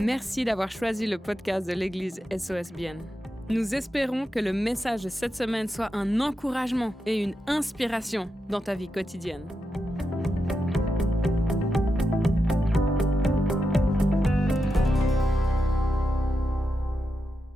Merci d'avoir choisi le podcast de l'Église SOSBN. Nous espérons que le message de cette semaine soit un encouragement et une inspiration dans ta vie quotidienne.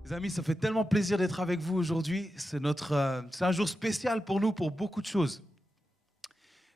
Les amis, ça fait tellement plaisir d'être avec vous aujourd'hui. C'est euh, un jour spécial pour nous pour beaucoup de choses.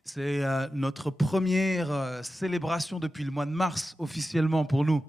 C'est euh, notre première euh, célébration depuis le mois de mars officiellement pour nous.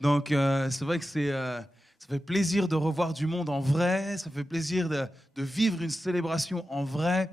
Donc euh, c'est vrai que c'est, euh, ça fait plaisir de revoir du monde en vrai, ça fait plaisir de, vivre une célébration en vrai,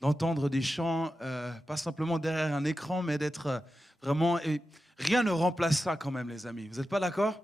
d'entendre des chants, euh, pas simplement derrière un écran, mais d'être vraiment... Et rien ne remplace ça quand même, les amis. Vous n'êtes pas d'accord?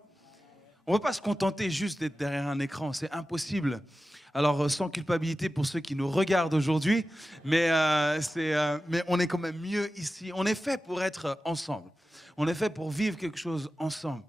On ne peut pas se contenter juste d'être derrière un écran, c'est impossible. Alors, sans culpabilité pour ceux qui nous regardent aujourd'hui, mais, euh, mais on est quand même mieux ici. On est fait pour être ensemble. On est fait pour vivre quelque chose ensemble.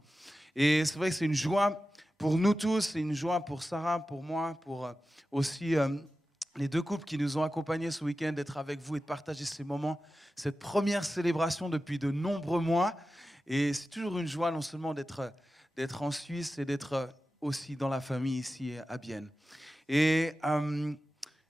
Et c'est vrai que c'est une joie pour nous tous, c'est une joie pour Sarah, pour moi, pour euh, aussi euh, les deux couples qui nous ont accompagnés ce week-end, d'être avec vous et de partager ces moments, cette première célébration depuis de nombreux mois. Et c'est toujours une joie non seulement d'être, euh, d'être en Suisse et d'être aussi dans la famille ici à Bienne. Et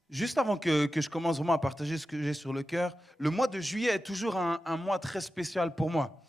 juste avant que, je commence vraiment à partager ce que j'ai sur le cœur, le mois de juillet est toujours un mois très spécial pour moi.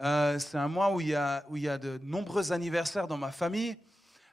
Euh, c'est un mois où il, y a, où il y a de nombreux anniversaires dans ma famille.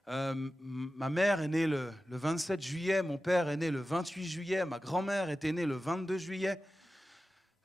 Euh, ma mère est née le, le 27 juillet, mon père est né le 28 juillet, ma grand-mère était née le 22 juillet.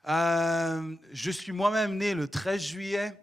Euh, je suis moi-même né le 13 juillet.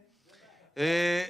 Et,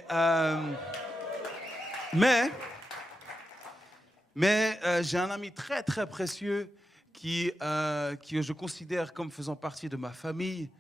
mais mais j'ai un ami très très précieux qui, qui je considère comme faisant partie de ma famille,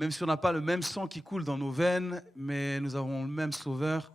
même si on n'a pas le même sang qui coule dans nos veines, mais nous avons le même sauveur.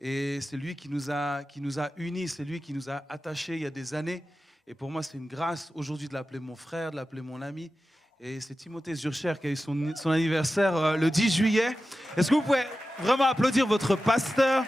Et c'est lui qui nous a, qui nous a unis, c'est lui qui nous a attachés il y a des années. Et pour moi, c'est une grâce aujourd'hui de l'appeler mon frère, de l'appeler mon ami. Et c'est Timothée Zurcher qui a eu son, son anniversaire euh, le 10 juillet. Est-ce que vous pouvez vraiment applaudir votre pasteur?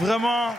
Vraiment,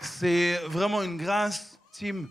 C'est vraiment une grâce, Tim.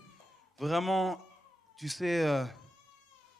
Vraiment, tu sais, euh,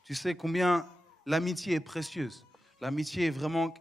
tu sais combien l'amitié est précieuse. L'amitié est vraiment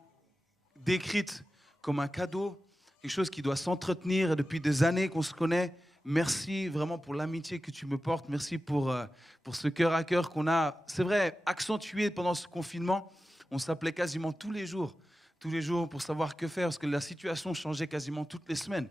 décrite comme un cadeau, quelque chose qui doit s'entretenir. Et depuis des années qu'on se connaît, merci vraiment pour l'amitié que tu me portes. Merci pour, euh, pour ce cœur à cœur qu'on a, c'est vrai, accentué pendant ce confinement. On s'appelait quasiment tous les jours, tous les jours pour savoir que faire, parce que la situation changeait quasiment toutes les semaines.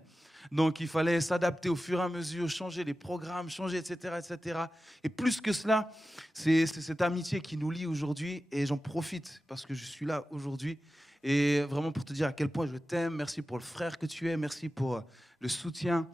Donc il fallait s'adapter au fur et à mesure, changer les programmes, changer, etc. etc. Et plus que cela, c'est cette amitié qui nous lie aujourd'hui et j'en profite parce que je suis là aujourd'hui. Et vraiment pour te dire à quel point je t'aime, merci pour le frère que tu es, merci pour euh, le soutien.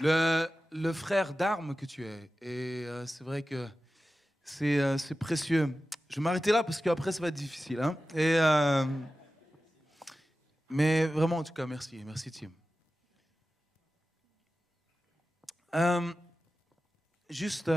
Le, frère d'armes que tu es. Et euh, c'est vrai que c'est euh, c'est précieux. Je vais m'arrêter là parce qu'après ça va être difficile. hein. Euh, mais vraiment, en tout cas, merci. Merci, Tim. Juste,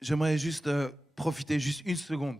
j'aimerais juste profiter juste une seconde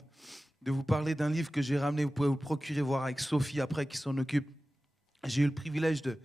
de vous parler d'un livre que j'ai ramené. Vous pouvez vous procurer, voir avec Sophie après qui s'en occupe. J'ai eu le privilège de,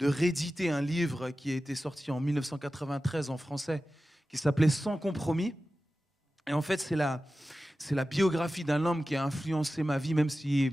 de rééditer un livre qui a été sorti en 1993 en français, qui s'appelait Sans compromis. Et en fait, c'est la, c'est la biographie d'un homme qui a influencé ma vie, même si,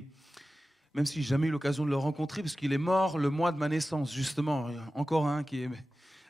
même si j'ai jamais eu l'occasion de le rencontrer, parce qu'il est mort le mois de ma naissance, justement. A Encore un qui est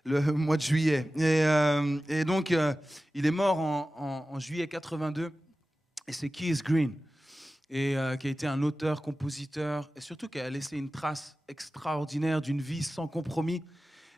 le mois de juillet. Et, euh, et donc, euh, il est mort en, en- en juillet 82, et c'est Keith Green et euh, qui a été un auteur, compositeur, et surtout qui a laissé une trace extraordinaire d'une vie sans compromis,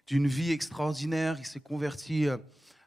d'une vie extraordinaire. Il s'est converti euh,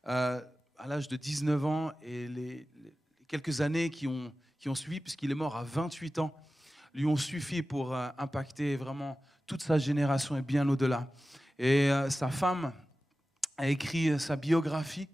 euh, à l'âge de 19 ans et les, quelques années qui ont, qui ont suivi, puisqu'il est mort à 28 ans, lui ont suffi pour impacter vraiment toute sa génération et bien au-delà. Et sa femme a écrit sa biographie,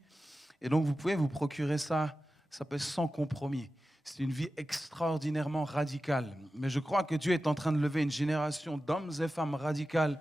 et donc vous pouvez vous procurer ça, ça s'appelle Sans compromis. C'est une vie extraordinairement radicale. Mais je crois que Dieu est en train de lever une génération d'hommes et femmes radicales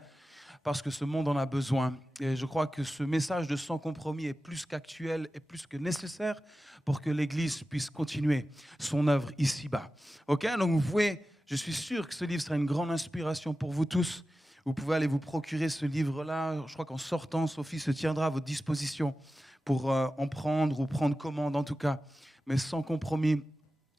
parce que ce monde en a besoin. Et je crois que ce message de sans compromis est plus qu'actuel et plus que nécessaire pour que l'Église puisse continuer son œuvre ici-bas. Ok Donc vous pouvez, je suis sûr que ce livre sera une grande inspiration pour vous tous. Vous pouvez aller vous procurer ce livre-là. Je crois qu'en sortant, Sophie se tiendra à votre disposition pour euh, en prendre ou prendre commande en tout cas. Mais sans compromis,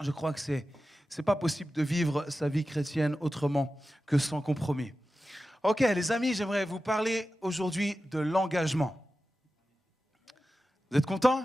je crois que c'est c'est pas possible de vivre sa vie chrétienne autrement que sans compromis. Ok, les amis, j'aimerais vous parler aujourd'hui de l'engagement. Vous êtes contents?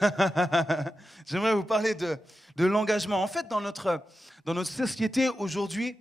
J'aimerais vous parler de, l'engagement. En fait, dans notre, dans notre société aujourd'hui,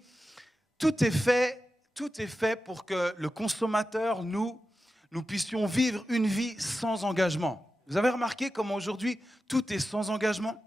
tout est fait, tout est fait pour que le consommateur, nous, nous puissions vivre une vie sans engagement. Vous avez remarqué comment aujourd'hui tout est sans engagement?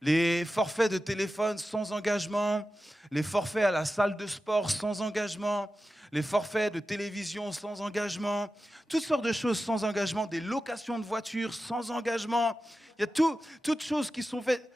Les forfaits de téléphone sans engagement, les forfaits à la salle de sport sans engagement, les forfaits de télévision sans engagement, toutes sortes de choses sans engagement, des locations de voitures sans engagement. Il y a tout, toutes choses qui sont faites,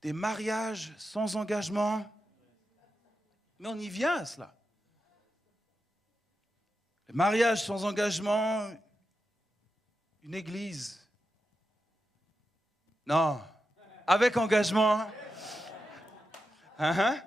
des mariages sans engagement. Mais on y vient à cela. Les mariages sans engagement, une église. Non, avec engagement. Hein?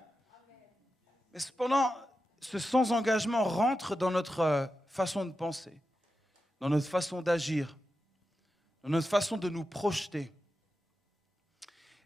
Mais cependant, ce sans engagement rentre dans notre euh, façon de penser, dans notre façon d'agir, dans notre façon de nous projeter.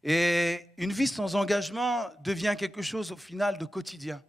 Et une vie sans engagement devient quelque chose au final de quotidien.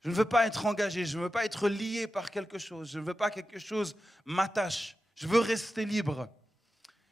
Je ne veux pas être engagé, je ne veux pas être lié par quelque chose, je ne veux pas que quelque chose m'attache, je veux rester libre.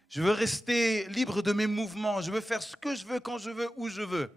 Je veux rester libre de mes mouvements. Je veux faire ce que je veux, quand je veux, où je veux.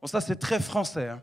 Bon, ça, c'est très français. Hein.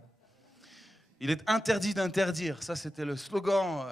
Il est interdit d'interdire. Ça, c'était le slogan.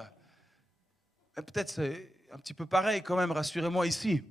Euh, peut-être c'est un petit peu pareil quand même, rassurez-moi ici.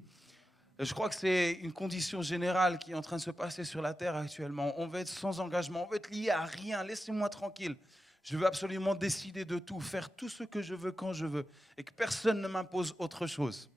Je crois que c'est une condition générale qui est en train de se passer sur la Terre actuellement. On veut être sans engagement, on veut être lié à rien. Laissez-moi tranquille. Je veux absolument décider de tout, faire tout ce que je veux quand je veux, et que personne ne m'impose autre chose.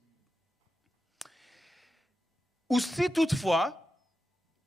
Ou si toutefois,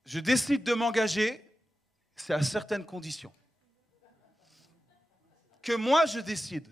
je décide de m'engager, c'est à certaines conditions. Que moi je décide,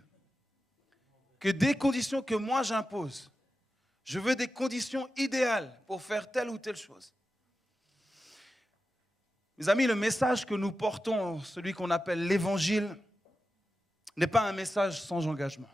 que des conditions que moi j'impose, je veux des conditions idéales pour faire telle ou telle chose. Mes amis, le message que nous portons, celui qu'on appelle l'évangile, n'est pas un message sans engagement.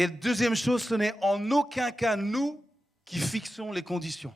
Et deuxième chose, ce n'est en aucun cas nous qui fixons les conditions.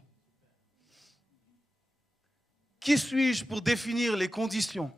Qui suis-je pour définir les conditions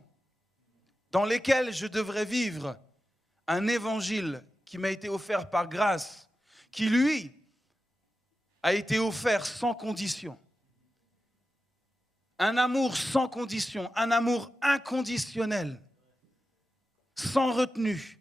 dans lesquelles je devrais vivre un évangile qui m'a été offert par grâce, qui lui a été offert sans condition? Un amour sans condition, un amour inconditionnel, sans retenue,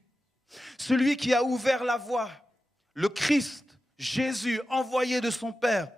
celui qui a ouvert la voie, le Christ, Jésus, envoyé de son Père,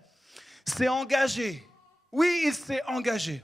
s'est engagé, oui, il s'est engagé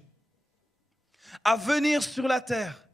à venir sur la terre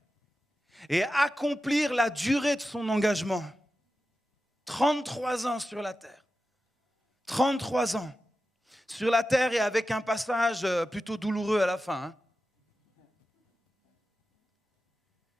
et accomplir la durée de son engagement. 33 ans sur la terre. 33 ans sur la terre et avec un passage euh, plutôt douloureux à la fin. Hein.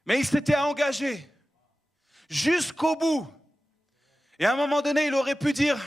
Mais il s'était engagé jusqu'au bout. Et à un moment donné, il aurait pu dire,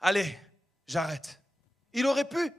allez, j'arrête. Il aurait pu.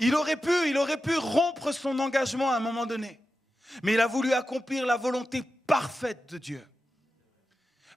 Il aurait pu, il aurait pu rompre son engagement à un moment donné. Mais il a voulu accomplir la volonté parfaite de Dieu.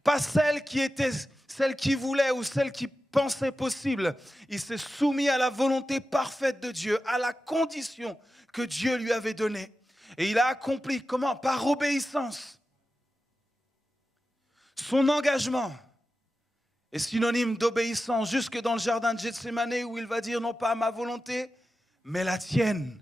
Pas celle qui était, celle qui voulait ou celle qui pensait possible. Il s'est soumis à la volonté parfaite de Dieu, à la condition que Dieu lui avait donnée. Et il a accompli, comment? Par obéissance. Son engagement est synonyme d'obéissance jusque dans le jardin de Gethsemane où il va dire non pas ma volonté, mais la tienne.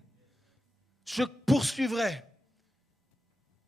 Je poursuivrai.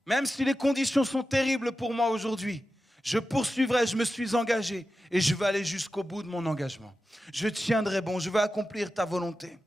Même si les conditions sont terribles pour moi aujourd'hui, je poursuivrai, je me suis engagé et je vais aller jusqu'au bout de mon engagement. Je tiendrai bon, je vais accomplir ta volonté.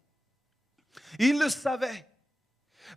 Il le savait.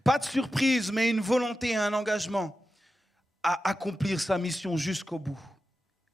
Pas de surprise, mais une volonté et un engagement à accomplir sa mission jusqu'au bout.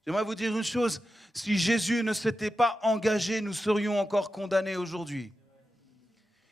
J'aimerais vous dire une chose, si Jésus ne s'était pas engagé, nous serions encore condamnés aujourd'hui.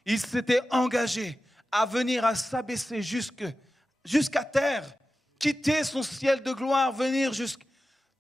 Il s'était engagé à venir à s'abaisser jusqu'à terre, quitter son ciel de gloire, venir jusqu'à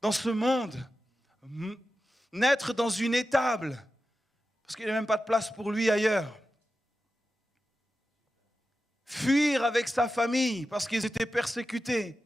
dans ce monde, naître dans une étable, parce qu'il n'y a même pas de place pour lui ailleurs. Fuir avec sa famille parce qu'ils étaient persécutés.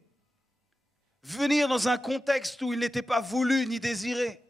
Venir dans un contexte où il n'était pas voulu ni désiré.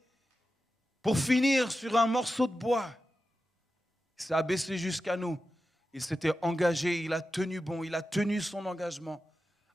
Pour finir sur un morceau de bois. Il s'est abaissé jusqu'à nous. Il s'était engagé, il a tenu bon, il a tenu son engagement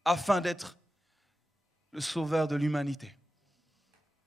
afin d'être le sauveur de l'humanité.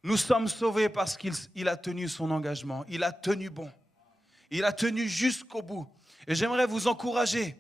Nous sommes sauvés parce qu'il a tenu son engagement. Il a tenu bon. Il a tenu jusqu'au bout. Et j'aimerais vous encourager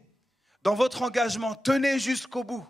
dans votre engagement. Tenez jusqu'au bout.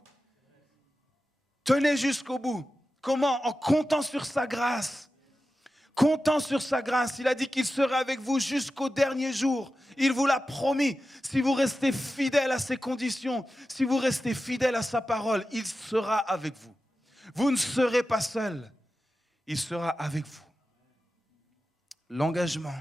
Tenez jusqu'au bout. Comment En comptant sur sa grâce. Comptant sur sa grâce. Il a dit qu'il serait avec vous jusqu'au dernier jour. Il vous l'a promis. Si vous restez fidèle à ses conditions, si vous restez fidèle à sa parole, il sera avec vous. Vous ne serez pas seul il sera avec vous. L'engagement.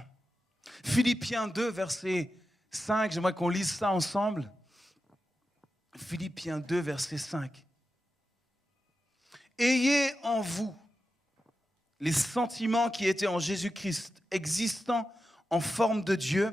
Philippiens 2, verset 5, j'aimerais qu'on lise ça ensemble. Philippiens 2, verset 5. Ayez en vous les sentiments qui étaient en Jésus-Christ, existant en forme de Dieu.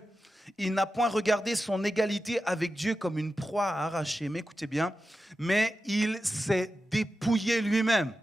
Il n'a point regardé son égalité avec Dieu comme une proie à arracher, mais écoutez bien, mais il s'est dépouillé lui-même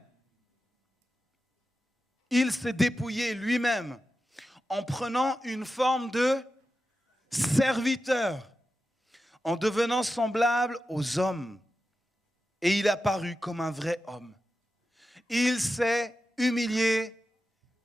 il s'est dépouillé lui-même en prenant une forme de serviteur, en devenant semblable aux hommes. Et il apparut comme un vrai homme. Il s'est humilié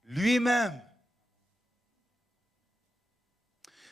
lui-même,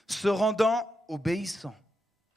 se rendant obéissant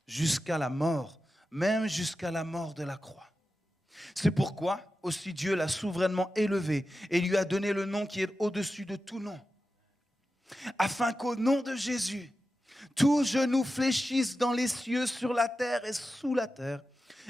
jusqu'à la mort, même jusqu'à la mort de la croix. C'est pourquoi aussi Dieu l'a souverainement élevé et lui a donné le nom qui est au-dessus de tout nom. Afin qu'au nom de Jésus, tout genou fléchisse dans les cieux, sur la terre et sous la terre,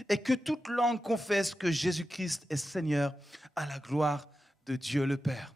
et que toute langue confesse que Jésus-Christ est Seigneur à la gloire de Dieu le Père.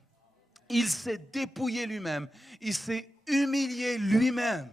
Il s'est dépouillé lui-même, il s'est humilié lui-même.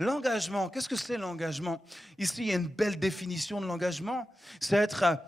L'engagement, qu'est-ce que c'est l'engagement? Ici, il y a une belle définition de l'engagement. C'est être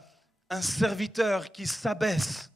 un serviteur qui s'abaisse.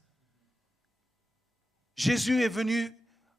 Jésus est venu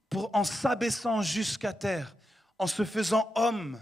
pour, en s'abaissant jusqu'à terre, en se faisant homme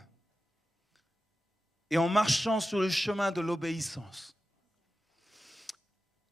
et en marchant sur le chemin de l'obéissance.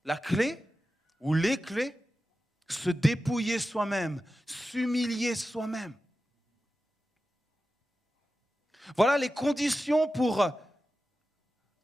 La clé, ou les clés, se dépouiller soi-même, s'humilier soi-même. Voilà les conditions pour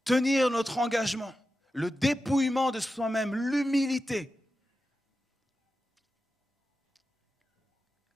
tenir notre engagement le dépouillement de soi-même, l'humilité,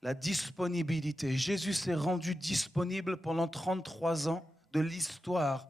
la disponibilité. Jésus s'est rendu disponible pendant 33 ans l'histoire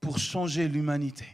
pour changer l'humanité.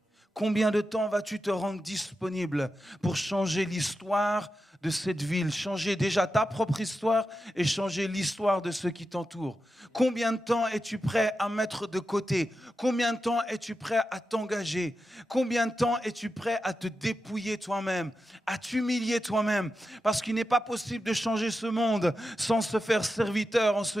Combien de temps vas-tu te rendre disponible pour changer l'histoire de cette ville, changer déjà ta propre histoire et changer l'histoire de ceux qui t'entourent? Combien de temps es-tu prêt à mettre de côté? Combien de temps es-tu prêt à t'engager? Combien de temps es-tu prêt à te dépouiller toi-même, à t'humilier toi-même? Parce qu'il n'est pas possible de changer ce monde sans se faire serviteur en se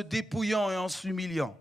dépouillant et en s'humiliant.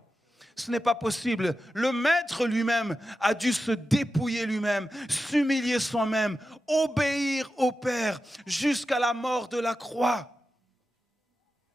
Ce n'est pas possible. Le maître lui-même a dû se dépouiller lui-même, s'humilier soi-même, obéir au Père jusqu'à la mort de la croix.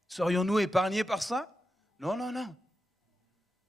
Serions-nous épargnés par ça? Non, non, non.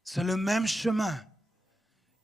C'est le même chemin.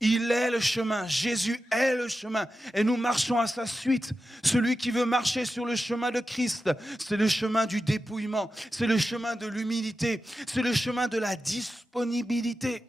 Il est le chemin. Jésus est le chemin. Et nous marchons à sa suite. Celui qui veut marcher sur le chemin de Christ, c'est le chemin du dépouillement. C'est le chemin de l'humilité. C'est le chemin de la disponibilité.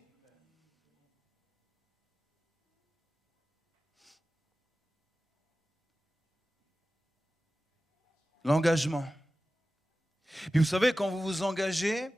L'engagement. Puis vous savez, quand vous vous engagez,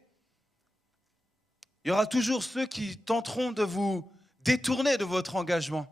il y aura toujours ceux qui tenteront de vous détourner de votre engagement.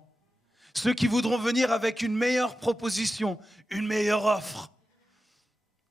Ceux qui voudront venir avec une meilleure proposition, une meilleure offre.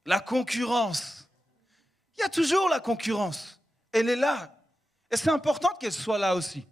La concurrence. Il y a toujours la concurrence. Elle est là. Et c'est important qu'elle soit là aussi.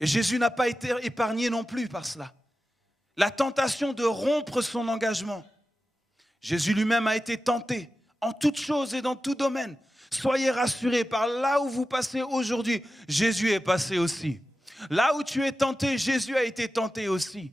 Et Jésus n'a pas été épargné non plus par cela la tentation de rompre son engagement. Jésus lui-même a été tenté en toutes choses et dans tout domaine, Soyez rassurés, par là où vous passez aujourd'hui, Jésus est passé aussi. Là où tu es tenté, Jésus a été tenté aussi.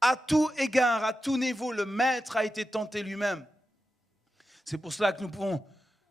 À tout égard, à tout niveau, le Maître a été tenté lui-même. C'est pour cela que nous pouvons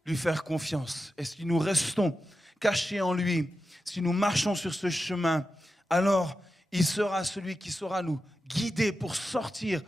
lui faire confiance. Et si nous restons cachés en lui, si nous marchons sur ce chemin, alors il sera celui qui saura nous guider pour sortir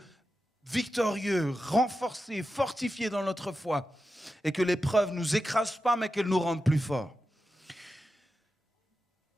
victorieux, renforcés, fortifiés dans notre foi, et que l'épreuve ne nous écrase pas, mais qu'elle nous rende plus forts.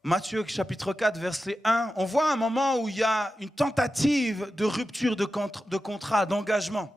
Matthieu chapitre 4, verset 1, on voit un moment où il y a une tentative de rupture de, contrat, d'engagement.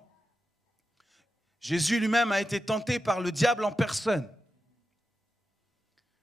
Jésus lui-même a été tenté par le diable en personne.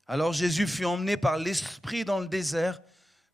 Alors Jésus fut emmené par l'Esprit dans le désert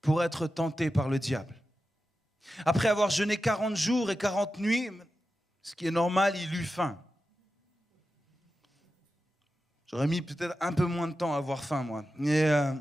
pour être tenté par le diable. Après avoir jeûné 40 jours et 40 nuits, ce qui est normal, il eut faim. J'aurais mis peut-être un peu moins de temps à avoir faim, moi. Mais euh,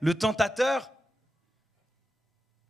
le tentateur,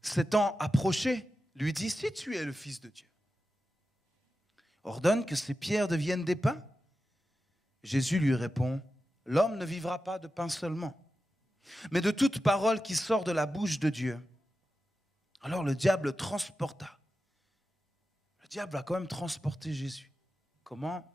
s'étant approché, lui dit, si tu es le Fils de Dieu, ordonne que ces pierres deviennent des pains. Jésus lui répond, l'homme ne vivra pas de pain seulement, mais de toute parole qui sort de la bouche de Dieu. Alors le diable transporta. Le diable a quand même transporté Jésus. Comment?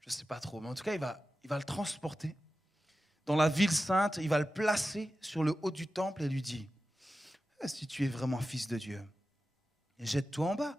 Je ne sais pas trop, mais en tout cas, il va, il va le transporter dans la ville sainte, il va le placer sur le haut du temple et lui dit, eh, si tu es vraiment fils de Dieu, jette-toi en bas,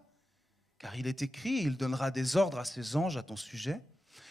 car il est écrit, il donnera des ordres à ses anges à ton sujet,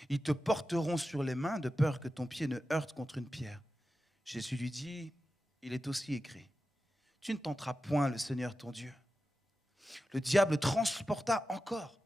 ils te porteront sur les mains de peur que ton pied ne heurte contre une pierre. Jésus lui dit, il est aussi écrit, tu ne tenteras point le Seigneur ton Dieu. Le diable transporta encore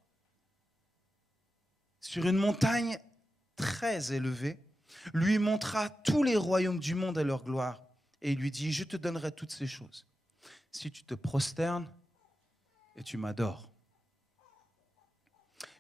sur une montagne très élevée lui montra tous les royaumes du monde et leur gloire, et il lui dit, je te donnerai toutes ces choses, si tu te prosternes et tu m'adores.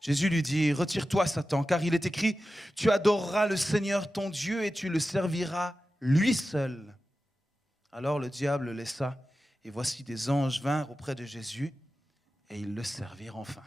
Jésus lui dit, retire-toi Satan, car il est écrit, tu adoreras le Seigneur ton Dieu et tu le serviras lui seul. Alors le diable le laissa, et voici des anges vinrent auprès de Jésus, et ils le servirent enfin.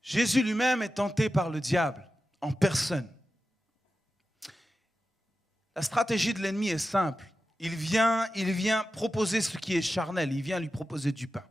Jésus lui-même est tenté par le diable en personne. La stratégie de l'ennemi est simple. Il vient, il vient proposer ce qui est charnel, il vient lui proposer du pain.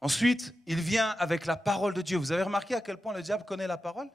Ensuite, il vient avec la parole de Dieu. Vous avez remarqué à quel point le diable connaît la parole?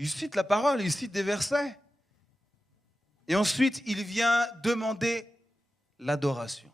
Il cite la parole, il cite des versets. Et ensuite, il vient demander l'adoration.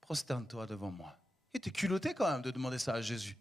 Prosterne-toi devant moi. Il était culotté quand même de demander ça à Jésus.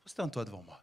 Prosterne-toi devant moi.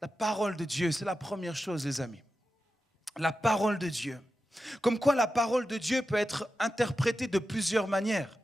La parole de Dieu, c'est la première chose, les amis. La parole de Dieu. Comme quoi la parole de Dieu peut être interprétée de plusieurs manières.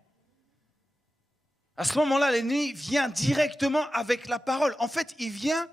À ce moment-là, l'ennemi vient directement avec la parole. En fait, il vient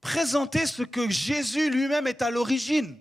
présenter ce que Jésus lui-même est à l'origine.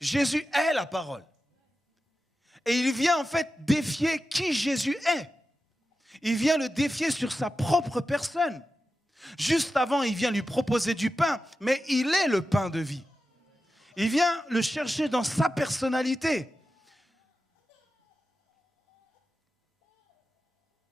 Jésus est la parole. Et il vient en fait défier qui Jésus est. Il vient le défier sur sa propre personne. Juste avant, il vient lui proposer du pain, mais il est le pain de vie. Il vient le chercher dans sa personnalité.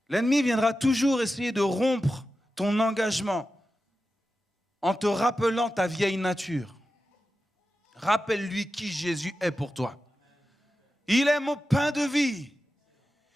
L'ennemi viendra toujours essayer de rompre ton engagement en te rappelant ta vieille nature. Rappelle-lui qui Jésus est pour toi. Il est mon pain de vie.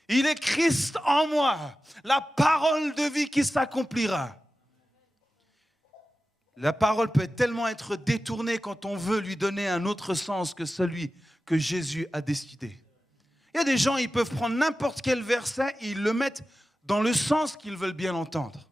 Il est Christ en moi, la parole de vie qui s'accomplira. La parole peut tellement être détournée quand on veut lui donner un autre sens que celui que Jésus a décidé. Il y a des gens, ils peuvent prendre n'importe quel verset et ils le mettent dans le sens qu'ils veulent bien entendre.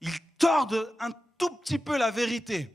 Ils tordent un tout petit peu la vérité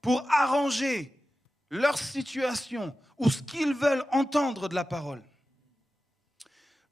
pour arranger leur situation ou ce qu'ils veulent entendre de la parole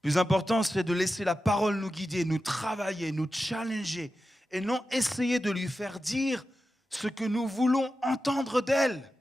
plus important, c'est de laisser la parole nous guider, nous travailler, nous challenger, et non essayer de lui faire dire ce que nous voulons entendre d'elle.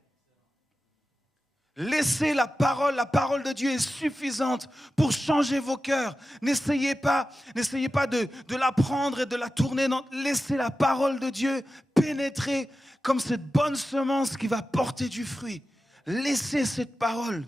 Laissez la parole, la parole de Dieu est suffisante pour changer vos cœurs. N'essayez pas, de, la prendre et de la tourner. Laissez la parole de Dieu pénétrer comme cette bonne semence qui va porter du fruit. Laissez cette parole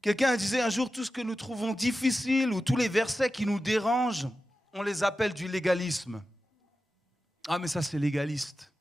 Quelqu'un disait un jour, tout ce que nous trouvons difficile ou tous les versets qui nous dérangent, on les appelle du légalisme. Ah mais ça c'est légaliste.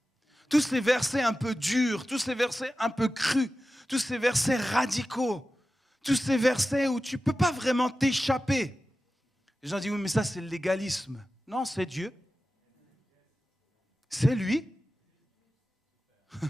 Tous ces versets un peu durs, tous ces versets un peu crus, tous ces versets radicaux, tous ces versets où tu ne peux pas vraiment t'échapper. Les gens disent, oui mais ça c'est le légalisme. Non, c'est Dieu. C'est lui.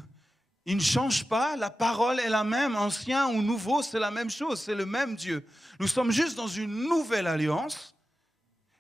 Il ne change pas, la parole est la même, ancien ou nouveau, c'est la même chose, c'est le même Dieu. Nous sommes juste dans une nouvelle alliance,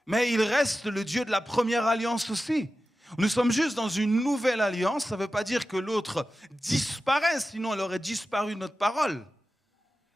mais il reste le Dieu de la première alliance aussi. Nous sommes juste dans une nouvelle alliance, ça ne veut pas dire que l'autre disparaît, sinon elle aurait disparu notre parole.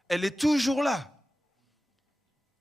Elle est toujours là,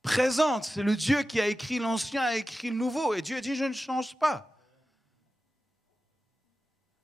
présente. C'est le Dieu qui a écrit l'ancien, a écrit le nouveau, et Dieu dit, je ne change pas.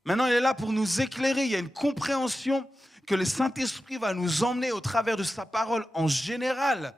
Maintenant, il est là pour nous éclairer. Il y a une compréhension que le Saint-Esprit va nous emmener au travers de sa parole en général.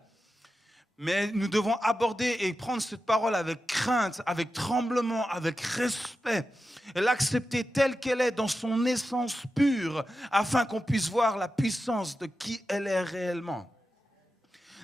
Mais nous devons aborder et prendre cette parole avec crainte, avec tremblement, avec respect, et l'accepter telle qu'elle est dans son essence pure, afin qu'on puisse voir la puissance de qui elle est réellement.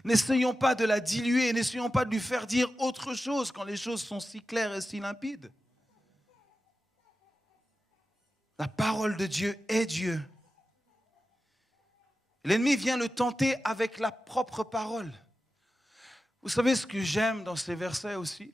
N'essayons pas de la diluer, n'essayons pas de lui faire dire autre chose quand les choses sont si claires et si limpides. La parole de Dieu est Dieu. L'ennemi vient le tenter avec la propre parole. Vous savez ce que j'aime dans ces versets aussi?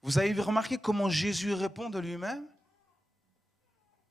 Vous avez remarqué comment Jésus répond de lui-même?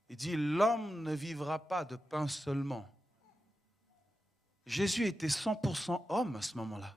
Il dit, l'homme ne vivra pas de pain seulement. Jésus était 100% homme à ce moment-là.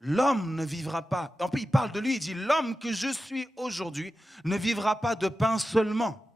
L'homme ne vivra pas. En plus, il parle de lui, il dit, l'homme que je suis aujourd'hui ne vivra pas de pain seulement.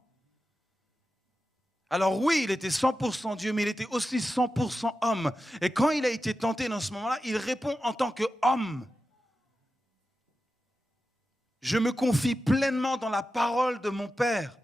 Alors oui, il était 100% Dieu, mais il était aussi 100% homme. Et quand il a été tenté dans ce moment-là, il répond en tant qu'homme. Je me confie pleinement dans la parole de mon Père.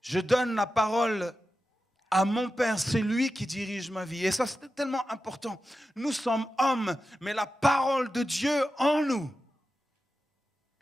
Je donne la parole à mon Père, c'est lui qui dirige ma vie. Et ça, c'est tellement important. Nous sommes hommes, mais la parole de Dieu en nous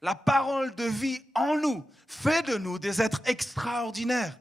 la parole de vie en nous fait de nous des êtres extraordinaires.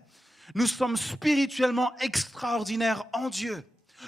Nous sommes spirituellement extraordinaires en Dieu.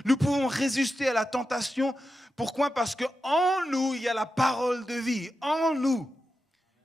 Nous pouvons résister à la tentation. Pourquoi? Parce que en nous, il y a la parole de vie. En nous,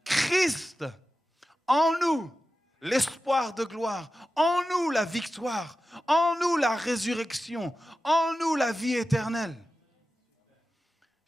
Christ. En nous, l'espoir de gloire. En nous, la victoire. En nous, la résurrection. En nous, la vie éternelle.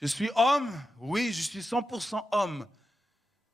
Je suis homme, oui, je suis 100% homme,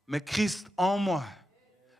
mais Christ en moi,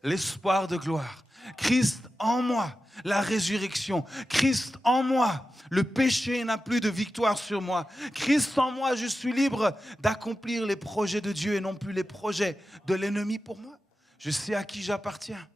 l'espoir de gloire. Christ en moi, la résurrection. Christ en moi, le péché n'a plus de victoire sur moi. Christ en moi, je suis libre d'accomplir les projets de Dieu et non plus les projets de l'ennemi pour moi. Je sais à qui j'appartiens.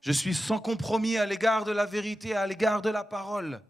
Je suis sans compromis à l'égard de la vérité, à l'égard de la parole.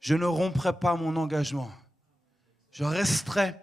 Je ne romprai pas mon engagement. Je resterai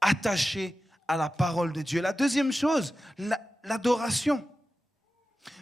attaché à la parole de Dieu. La deuxième chose, l'adoration.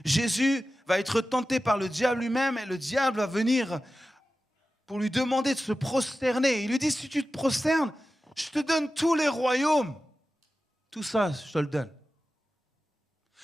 Jésus va être tenté par le diable lui-même et le diable va venir pour lui demander de se prosterner. Il lui dit, si tu te prosternes, je te donne tous les royaumes. Tout ça, je te le donne.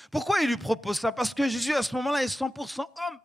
Pourquoi il lui propose ça? Parce que Jésus, à ce moment-là, est 100% homme.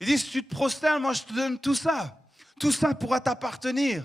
Il dit, si tu te prosternes, moi, je te donne tout ça. Tout ça pourra t'appartenir.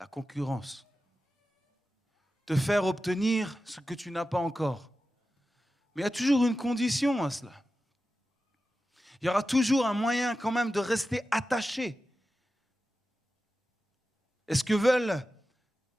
La concurrence. Te faire obtenir ce que tu n'as pas encore. Mais il y a toujours une condition à cela. Il y aura toujours un moyen quand même de rester attaché. Est-ce que veulent,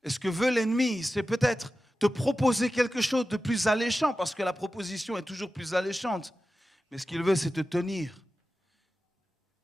est-ce que veut l'ennemi C'est peut-être te proposer quelque chose de plus alléchant, parce que la proposition est toujours plus alléchante. Mais ce qu'il veut, c'est te tenir.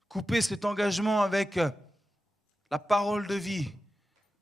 Couper cet engagement avec la parole de vie,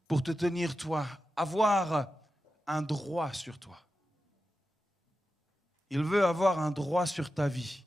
pour te tenir toi, avoir un droit sur toi. Il veut avoir un droit sur ta vie.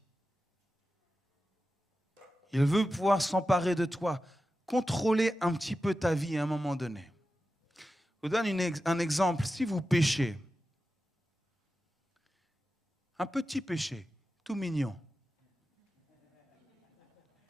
Il veut pouvoir s'emparer de toi, contrôler un petit peu ta vie à un moment donné. Je vous donne un exemple. Si vous péchez, un petit péché, tout mignon.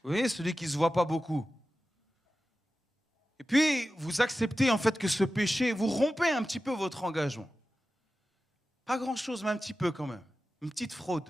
Vous voyez, celui qui ne se voit pas beaucoup. Et puis, vous acceptez en fait que ce péché, vous rompez un petit peu votre engagement. Pas grand-chose, mais un petit peu quand même. Une petite fraude.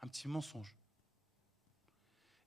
Un petit mensonge.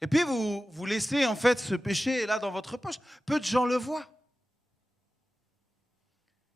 Et puis vous, vous laissez en fait ce péché là dans votre poche. Peu de gens le voient.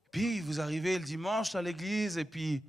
Puis vous arrivez le dimanche à l'église et puis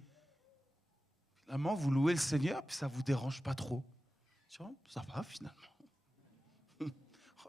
finalement vous louez le Seigneur, puis ça ne vous dérange pas trop. Ça va finalement.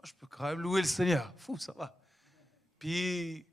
Oh, je peux quand même louer le Seigneur. Fou, ça va. Puis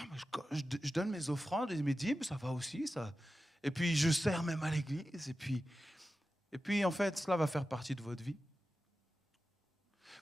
oh, je, donne mes offrandes et mes dîmes, ça va aussi. Et puis je sers même à l'église. Et puis, et puis en fait, cela va faire partie de votre vie.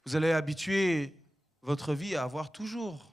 Vous allez habituer votre vie à avoir toujours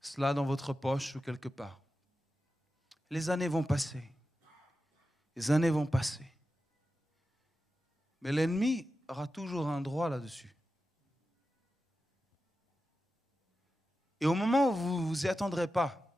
cela dans votre poche ou quelque part. Les années vont passer. Les années vont passer. Mais l'ennemi aura toujours un droit là-dessus. Et au moment où vous ne vous y attendrez pas,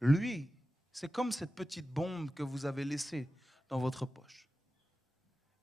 lui, c'est comme cette petite bombe que vous avez laissée dans votre poche.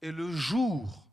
Et le jour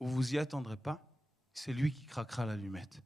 où vous y attendrez pas, c'est lui qui craquera l'allumette.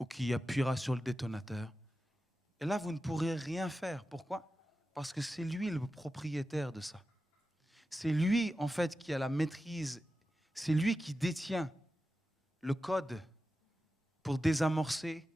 Ou qui appuiera sur le détonateur. Et là, vous ne pourrez rien faire. Pourquoi? Parce que c'est lui le propriétaire de ça. C'est lui, en fait, qui a la maîtrise. C'est lui qui détient le code pour désamorcer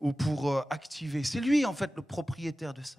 ou pour euh, activer. C'est lui, en fait, le propriétaire de ça.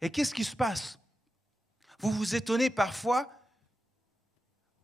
Et qu'est-ce qui se passe? Vous vous étonnez parfois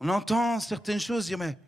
on entend certaines choses dire, mais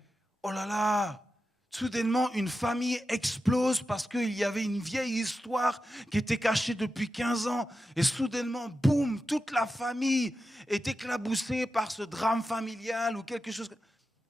oh là là, soudainement une famille explose parce qu'il y avait une vieille histoire qui était cachée depuis 15 ans. Et soudainement, boum, toute la famille est éclaboussée par ce drame familial ou quelque chose.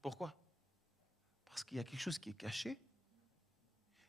Pourquoi? Parce qu'il y a quelque chose qui est caché,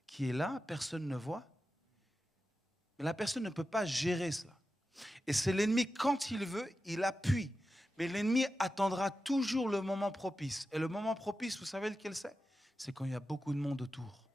qui est là, personne ne voit. Mais la personne ne peut pas gérer ça. Et c'est l'ennemi, quand il veut, il appuie. Mais l'ennemi attendra toujours le moment propice. Et le moment propice, vous savez lequel c'est? C'est quand il y a beaucoup de monde autour.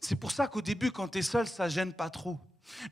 C'est pour ça qu'au début, quand tu es seul, ça gêne pas trop.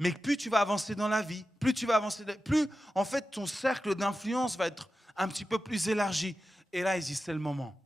Mais plus tu vas avancer dans la vie, plus tu vas avancer, plus en fait ton cercle d'influence va être un petit peu plus élargi. Et là, il dit c'est le moment.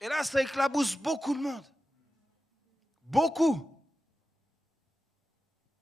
Et là, ça éclabousse beaucoup de monde. Beaucoup.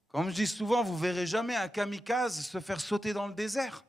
Comme je dis souvent, vous verrez jamais un kamikaze se faire sauter dans le désert.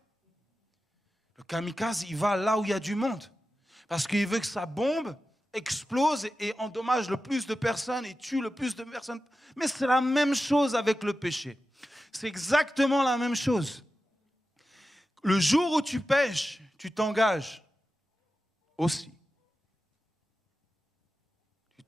Le kamikaze, il va là où il y a du monde. Parce qu'il veut que sa bombe explose et endommage le plus de personnes et tue le plus de personnes. Mais c'est la même chose avec le péché. C'est exactement la même chose. Le jour où tu pêches, tu t'engages aussi.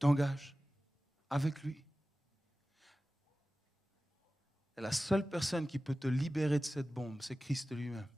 T'engages avec lui. Et la seule personne qui peut te libérer de cette bombe, c'est Christ lui-même.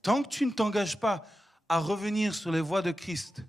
Tant que tu ne t'engages pas à revenir sur les voies de Christ,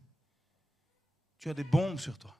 tu as des bombes sur toi.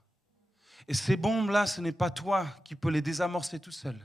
Et ces bombes-là, ce n'est pas toi qui peux les désamorcer tout seul.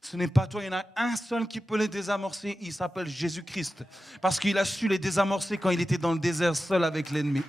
Ce n'est pas toi, il y en a un seul qui peut les désamorcer, il s'appelle Jésus-Christ. Parce qu'il a su les désamorcer quand il était dans le désert seul avec l'ennemi.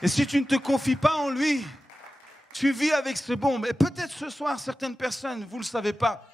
Et si tu ne te confies pas en lui, tu vis avec ces bombes. Et peut-être ce soir, certaines personnes, vous ne le savez pas,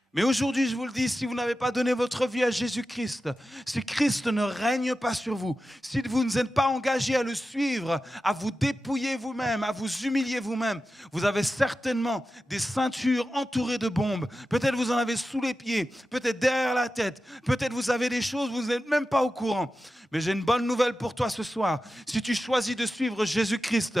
mais aujourd'hui, je vous le dis, si vous n'avez pas donné votre vie à Jésus-Christ, si Christ ne règne pas sur vous, si vous ne êtes pas engagé à le suivre, à vous dépouiller vous-même, à vous humilier vous-même, vous avez certainement des ceintures entourées de bombes. Peut-être vous en avez sous les pieds, peut-être derrière la tête, peut-être vous avez des choses, vous n'êtes même pas au courant. Mais j'ai une bonne nouvelle pour toi ce soir. Si tu choisis de suivre Jésus-Christ,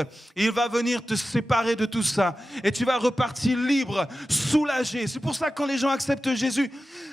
il va venir te séparer de tout ça. Et tu vas repartir libre, soulagé. C'est pour ça que quand les gens acceptent Jésus,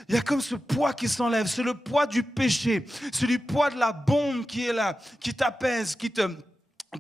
il y a comme ce poids qui s'enlève. C'est le poids du péché. C'est le poids de la bombe qui est là, qui t'apaise, qui te...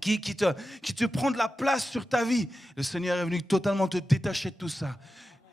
Qui, qui, te, qui te prend de la place sur ta vie. Le Seigneur est venu totalement te détacher de tout ça.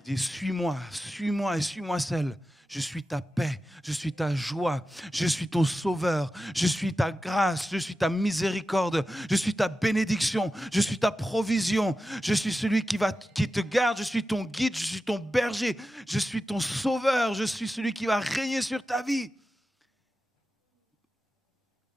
Il dit, suis-moi, suis-moi et suis-moi seul je suis ta paix, je suis ta joie, je suis ton sauveur, je suis ta grâce, je suis ta miséricorde, je suis ta bénédiction, je suis ta provision, je suis celui qui, va, qui te garde, je suis ton guide, je suis ton berger, je suis ton sauveur, je suis celui qui va régner sur ta vie.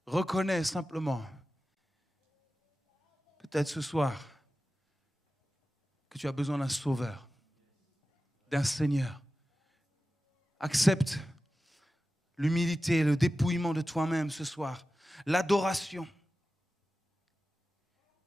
Reconnais simplement, peut-être ce soir, que tu as besoin d'un sauveur, d'un Seigneur Accepte l'humilité, le dépouillement de toi-même ce soir. L'adoration.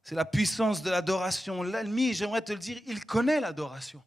C'est la puissance de l'adoration. L'ennemi, j'aimerais te le dire, il connaît l'adoration.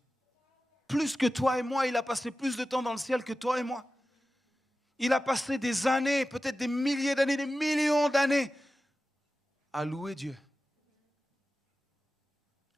plus que toi et moi, il a passé plus de temps dans le ciel que toi et moi. Il a passé des années, peut-être des milliers d'années, des millions d'années à louer Dieu,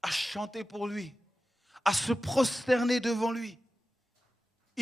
à chanter pour lui, à se prosterner devant lui.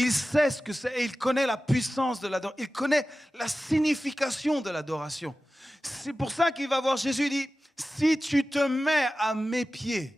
Il sait ce que c'est et il connaît la puissance de l'adoration. Il connaît la signification de l'adoration. C'est pour ça qu'il va voir Jésus et dit, si tu te mets à mes pieds,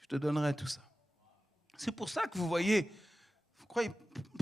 je te donnerai tout ça. C'est pour ça que vous voyez,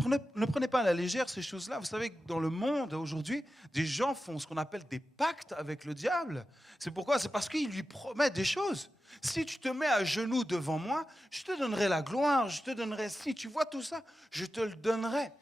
ne prenez pas à la légère ces choses-là. Vous savez que dans le monde aujourd'hui, des gens font ce qu'on appelle des pactes avec le diable. C'est pourquoi? C'est parce qu'il lui promet des choses. Si tu te mets à genoux devant moi, je te donnerai la gloire, je te donnerai, si tu vois tout ça, je te le donnerai.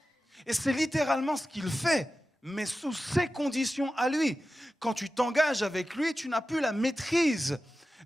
Et c'est littéralement ce qu'il fait, mais sous ses conditions à lui. Quand tu t'engages avec lui, tu n'as plus la maîtrise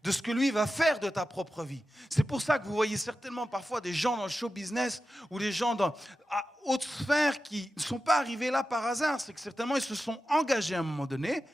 de ce que lui va faire de ta propre vie. C'est pour ça que vous voyez certainement parfois des gens dans le show business ou des gens dans à haute sphère qui ne sont pas arrivés là par hasard. C'est que certainement ils se sont engagés à un moment donné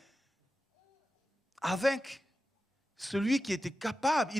avec celui qui était capable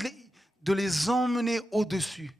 de les emmener au-dessus.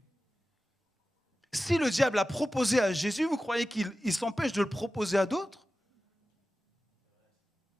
Si le diable a proposé à Jésus, vous croyez qu'il s'empêche de le proposer à d'autres?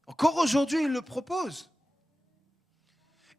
Encore aujourd'hui, il le propose.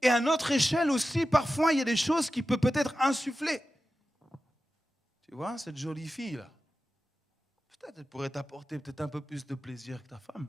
Et à notre échelle aussi, parfois, il y a des choses qui peuvent peut-être insuffler. Tu vois, cette jolie fille-là, peut-être elle pourrait t'apporter peut-être un peu plus de plaisir que ta femme.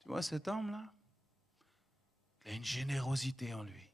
Tu vois, cet homme-là, il a une générosité en lui.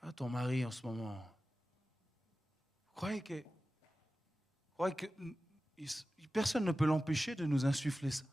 Ah, ton mari en ce moment, vous croyez que, vous croyez que personne ne peut l'empêcher de nous insuffler ça?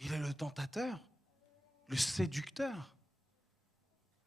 Il est le tentateur, le séducteur,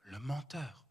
le menteur,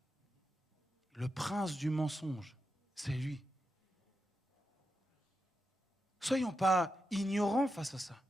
le prince du mensonge. C'est lui. Soyons pas ignorants face à ça.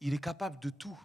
Il est capable de tout.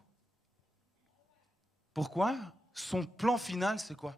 Pourquoi? Son plan final, c'est quoi?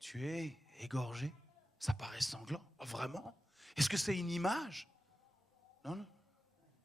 Tu es égorgé. Ça paraît sanglant. Vraiment Est-ce que c'est une image? Non, non.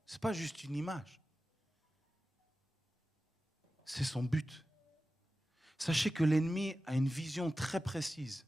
Ce n'est pas juste une image. C'est son but. Sachez que l'ennemi a une vision très précise.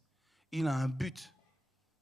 Il a un but.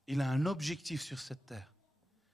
Il a un objectif sur cette terre.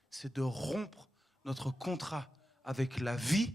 C'est de rompre notre contrat avec la vie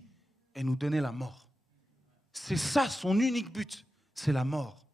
et nous donner la mort. C'est ça son unique but, c'est la mort.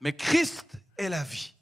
Mais Christ est la vie.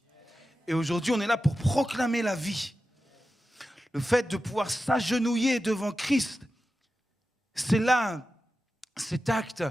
Et aujourd'hui, on est là pour proclamer la vie le fait de pouvoir s'agenouiller devant Christ, c'est là cet acte,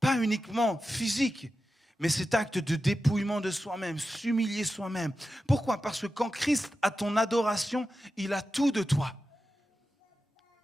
pas uniquement physique, mais cet acte de dépouillement de soi-même, s'humilier soi-même. Pourquoi? Parce que quand Christ a ton adoration, il a tout de toi.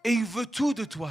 Et il veut tout de toi.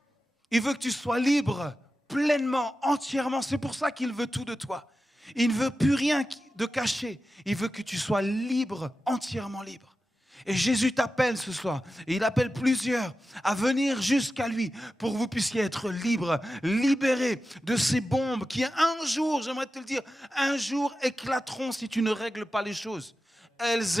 Il veut que tu sois libre, pleinement, entièrement. C'est pour ça qu'il veut tout de toi. Il ne veut plus rien de caché. Il veut que tu sois libre, entièrement libre. Et Jésus t'appelle ce soir, et il appelle plusieurs à venir jusqu'à lui pour que vous puissiez être libres, libérés de ces bombes qui un jour, j'aimerais te le dire, un jour éclateront si tu ne règles pas les choses. Elles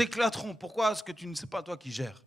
éclateront. Pourquoi Parce que tu ne sais pas toi qui gères?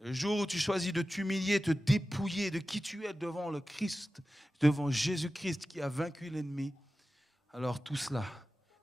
Le jour où tu choisis de t'humilier, te dépouiller de qui tu es devant le Christ, devant Jésus-Christ qui a vaincu l'ennemi, alors tout cela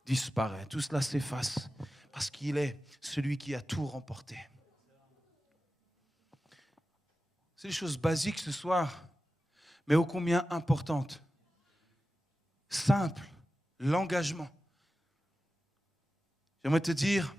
disparaît, tout cela s'efface parce qu'il est celui qui a tout remporté. C'est des choses basiques ce soir, mais ô combien importantes. Simple, l'engagement. J'aimerais te dire,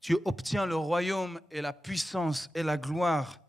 tu obtiens le royaume et la puissance et la gloire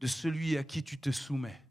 de celui à qui tu te soumets.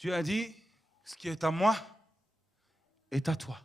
Dieu a dit, ce qui est à moi est à toi.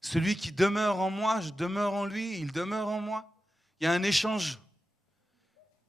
Celui qui demeure en moi, je demeure en lui, il demeure en moi. Il y a un échange.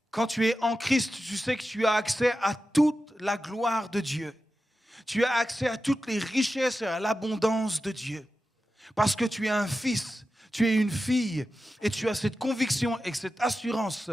Quand tu es en Christ, tu sais que tu as accès à toute la gloire de Dieu. Tu as accès à toutes les richesses et à l'abondance de Dieu. Parce que tu es un fils, tu es une fille, et tu as cette conviction et cette assurance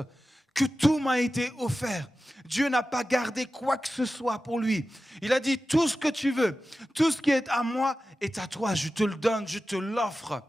que tout m'a été offert. Dieu n'a pas gardé quoi que ce soit pour lui. Il a dit, tout ce que tu veux, tout ce qui est à moi est à toi. Je te le donne, je te l'offre.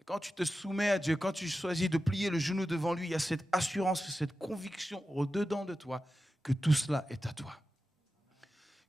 Et quand tu te soumets à Dieu, quand tu choisis de plier le genou devant lui, il y a cette assurance, cette conviction au-dedans de toi que tout cela est à toi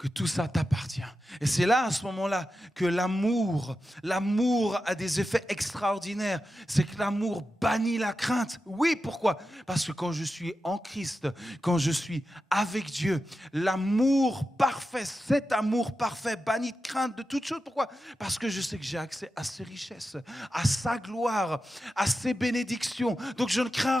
que tout ça t'appartient. Et c'est là, à ce moment-là, que l'amour, l'amour a des effets extraordinaires. C'est que l'amour bannit la crainte. Oui, pourquoi? Parce que quand je suis en Christ, quand je suis avec Dieu, l'amour parfait, cet amour parfait bannit crainte de toutes choses. Pourquoi? Parce que je sais que j'ai accès à ses richesses, à sa gloire, à ses bénédictions. Donc je ne crains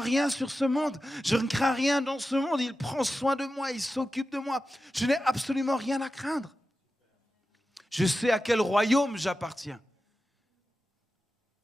rien sur ce monde. Je ne crains rien dans ce monde. Il prend soin de moi, il s'occupe de moi. Je n'ai absolument rien à craindre. Je sais à quel royaume j'appartiens.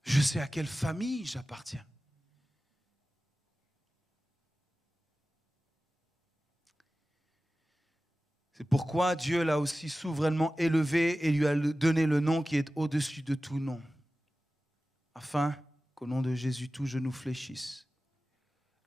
Je sais à quelle famille j'appartiens. C'est pourquoi Dieu l'a aussi souverainement élevé et lui a donné le nom qui est au-dessus de tout nom, afin qu'au nom de Jésus, tout genou fléchisse,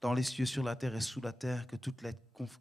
dans les cieux, sur la terre et sous la terre, que toute,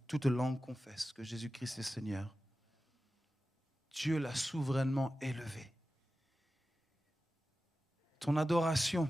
toute langue confesse que Jésus-Christ est Seigneur Dieu l'a souverainement élevé. Ton adoration,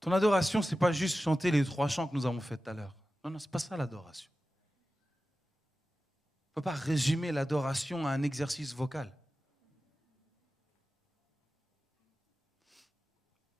ton adoration, ce n'est pas juste chanter les trois chants que nous avons fait tout à l'heure. Non, non, ce n'est pas ça l'adoration. On ne peut pas résumer l'adoration à un exercice vocal.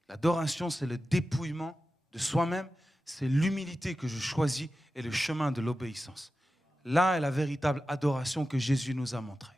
L'adoration, c'est le dépouillement de soi-même, c'est l'humilité que je choisis et le chemin de l'obéissance. Là est la véritable adoration que Jésus nous a montrée.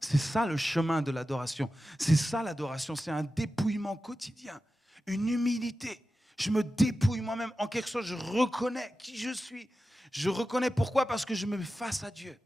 C'est ça le chemin de l'adoration. C'est ça l'adoration. C'est un dépouillement quotidien, une humilité. Je me dépouille moi-même en quelque chose. Je reconnais qui je suis. Je reconnais pourquoi Parce que je me face à Dieu.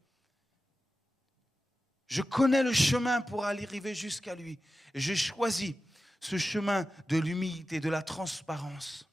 Je connais le chemin pour arriver jusqu'à lui. Et je choisis ce chemin de l'humilité, de la transparence.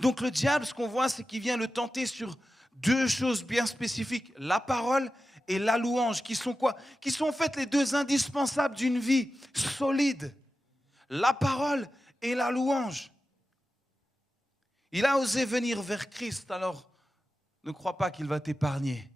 Donc le diable, ce qu'on voit, c'est qu'il vient le tenter sur deux choses bien spécifiques, la parole et la louange, qui sont quoi? Qui sont en fait les deux indispensables d'une vie solide. La parole et la louange. Il a osé venir vers Christ, alors ne crois pas qu'il va t'épargner.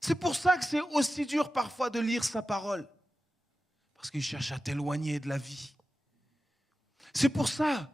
C'est pour ça que c'est aussi dur parfois de lire sa parole, parce qu'il cherche à t'éloigner de la vie. C'est pour ça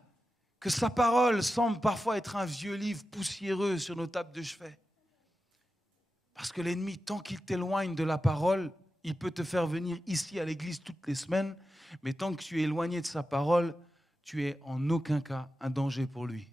que sa parole semble parfois être un vieux livre poussiéreux sur nos tables de chevet. Parce que l'ennemi, tant qu'il t'éloigne de la parole, il peut te faire venir ici à l'église toutes les semaines, mais tant que tu es éloigné de sa parole, tu es en aucun cas un danger pour lui.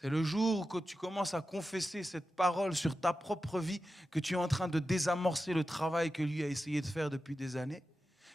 C'est le jour où tu commences à confesser cette parole sur ta propre vie que tu es en train de désamorcer le travail que lui a essayé de faire depuis des années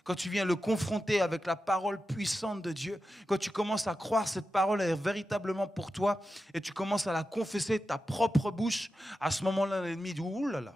quand tu viens le confronter avec la parole puissante de Dieu, quand tu commences à croire cette parole est véritablement pour toi et tu commences à la confesser de ta propre bouche, à ce moment-là, l'ennemi dit Ouh là là,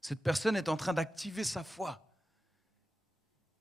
cette personne est en train d'activer sa foi.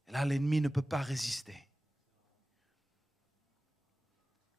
Et là, l'ennemi ne peut pas résister.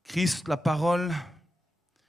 Christ, la parole,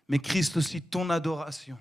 mais Christ aussi ton adoration.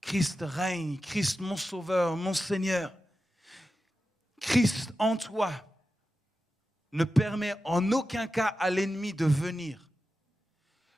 Christ règne, Christ mon sauveur, mon Seigneur. Christ en toi ne permet en aucun cas à l'ennemi de venir.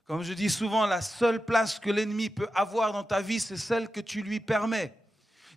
Comme je dis souvent, la seule place que l'ennemi peut avoir dans ta vie, c'est celle que tu lui permets.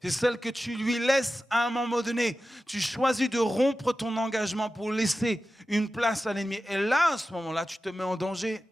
C'est celle que tu lui laisses à un moment donné. Tu choisis de rompre ton engagement pour laisser une place à l'ennemi. Et là, à ce moment-là, tu te mets en danger.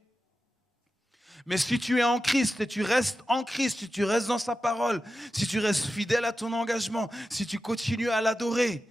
Mais si tu es en Christ et tu restes en Christ, si tu restes dans sa parole, si tu restes fidèle à ton engagement, si tu continues à l'adorer,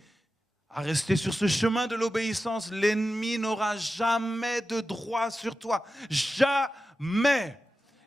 à rester sur ce chemin de l'obéissance, l'ennemi n'aura jamais de droit sur toi. Jamais.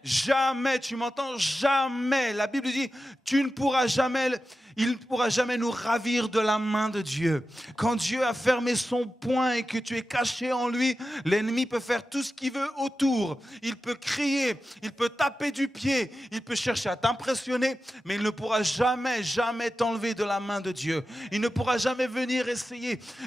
Jamais, tu m'entends? Jamais. La Bible dit, tu ne pourras jamais il ne pourra jamais nous ravir de la main de Dieu. Quand Dieu a fermé son poing et que tu es caché en lui, l'ennemi peut faire tout ce qu'il veut autour. Il peut crier, il peut taper du pied, il peut chercher à t'impressionner, mais il ne pourra jamais, jamais t'enlever de la main de Dieu. Il ne pourra jamais venir essayer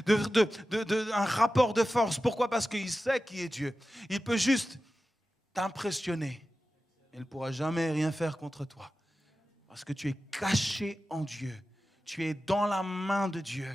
de, un rapport de force. Pourquoi? Parce qu'il sait qui est Dieu. Il peut juste t'impressionner. Il ne pourra jamais rien faire contre toi. Parce que tu es caché en Dieu. Tu es dans la main de Dieu.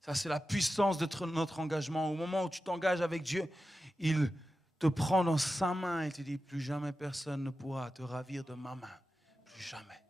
Ça, c'est la puissance de notre engagement. Au moment où tu t'engages avec Dieu, il te prend dans sa main et te dit, plus jamais personne ne pourra te ravir de ma main. Plus jamais.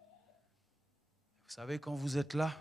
Vous savez, quand vous êtes là,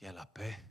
il y a la paix,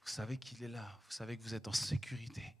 vous savez qu'il est là, vous savez que vous êtes en sécurité.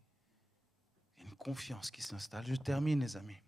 Il y a une confiance qui s'installe. Je termine, les amis.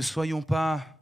Ne soyons pas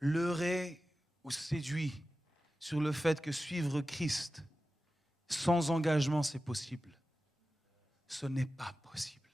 leurrés ou séduits sur le fait que suivre Christ sans engagement, c'est possible. Ce n'est pas possible.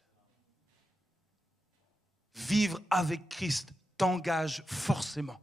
Vivre avec Christ t'engage forcément.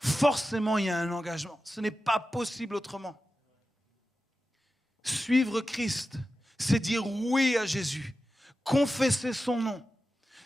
Forcément, il y a un engagement. Ce n'est pas possible autrement. Suivre Christ, c'est dire oui à Jésus, confesser son nom,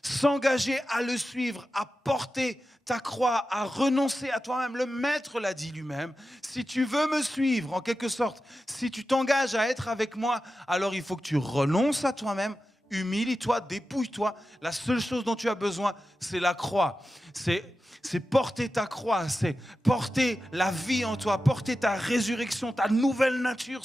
s'engager à le suivre, à porter ta croix, à renoncer à toi-même. Le Maître l'a dit lui-même. Si tu veux me suivre, en quelque sorte, si tu t'engages à être avec moi, alors il faut que tu renonces à toi-même, humilie-toi, dépouille-toi. La seule chose dont tu as besoin, c'est la croix. C'est c'est porter ta croix, c'est porter la vie en toi, porter ta résurrection, ta nouvelle nature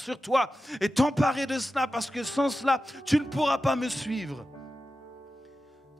sur toi et t'emparer de cela parce que sans cela, tu ne pourras pas me suivre.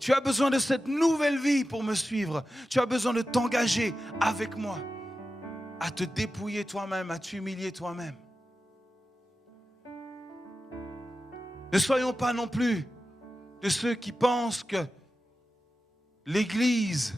Tu as besoin de cette nouvelle vie pour me suivre. Tu as besoin de t'engager avec moi, à te dépouiller toi-même, à t'humilier toi-même. Ne soyons pas non plus de ceux qui pensent que l'Église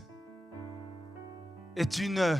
est une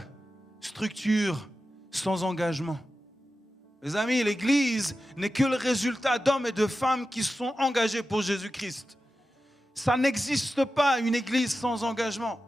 structure sans engagement. Mes amis, l'Église n'est que le résultat d'hommes et de femmes qui sont engagés pour Jésus-Christ. Ça n'existe pas une église sans engagement.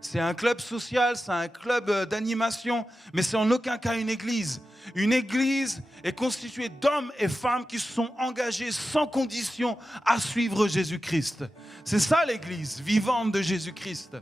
C'est un club social, c'est un club euh, d'animation, mais c'est en aucun cas une église. Une église est constituée d'hommes et femmes qui sont engagés sans condition à suivre Jésus-Christ. C'est ça l'église vivante de Jésus-Christ.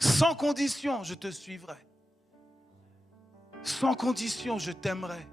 Sans condition, je te suivrai. Sans condition, je t'aimerai.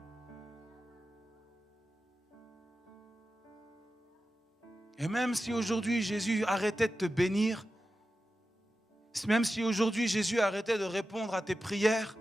Et même si aujourd'hui Jésus arrêtait de te bénir, même si aujourd'hui Jésus arrêtait de répondre à tes prières,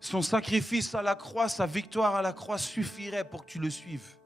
son sacrifice à la croix, sa victoire à la croix suffirait pour que tu le suives.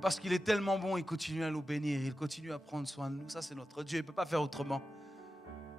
Parce qu'il est tellement bon, il continue à nous bénir, il continue à prendre soin de nous. Ça, c'est notre Dieu, il ne peut pas faire autrement.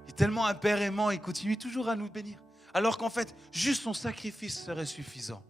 Il est tellement Père aimant, il continue toujours à nous bénir. Alors qu'en fait, juste son sacrifice serait suffisant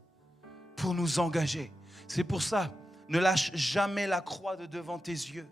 pour nous engager c'est pour ça, ne lâche jamais la croix de devant tes yeux.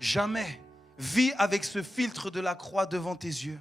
Jamais. Vis avec ce filtre de la croix devant tes yeux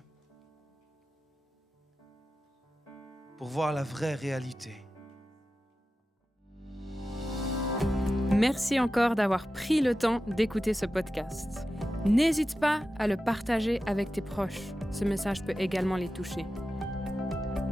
pour voir la vraie réalité. Merci encore d'avoir pris le temps d'écouter ce podcast. N'hésite pas à le partager avec tes proches. Ce message peut également les toucher.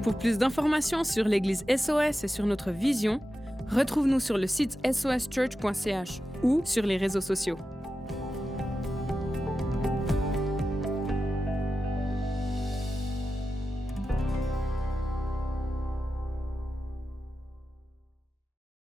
Pour plus d'informations sur l'Église SOS et sur notre vision, retrouve-nous sur le site soschurch.ch ou sur les réseaux sociaux.